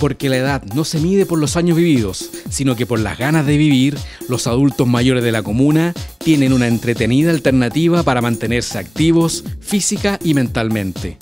Porque la edad no se mide por los años vividos, sino que por las ganas de vivir, los adultos mayores de la comuna tienen una entretenida alternativa para mantenerse activos física y mentalmente.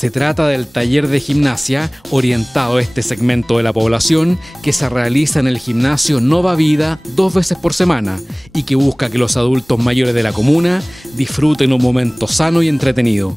Se trata del taller de gimnasia orientado a este segmento de la población que se realiza en el gimnasio Nova Vida dos veces por semana y que busca que los adultos mayores de la comuna disfruten un momento sano y entretenido.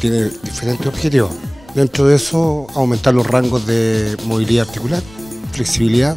Tiene diferentes objetivos. Dentro de eso, aumentar los rangos de movilidad articular, flexibilidad,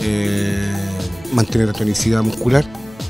eh, mantener la tonicidad muscular,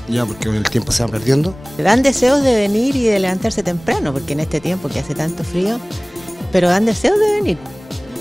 ya porque con el tiempo se va perdiendo. Dan deseos de venir y de levantarse temprano, porque en este tiempo que hace tanto frío, pero dan deseos de venir.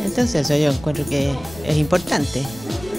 Entonces eso yo encuentro que es importante.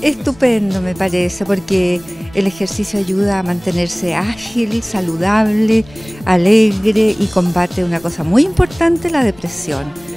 Estupendo me parece, porque el ejercicio ayuda a mantenerse ágil, saludable, alegre y combate una cosa muy importante, la depresión.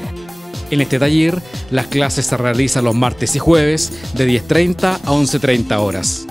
En este taller, las clases se realizan los martes y jueves de 10.30 a 11.30 horas.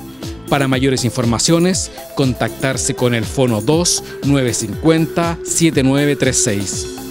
Para mayores informaciones, contactarse con el Fono 2 950 7936.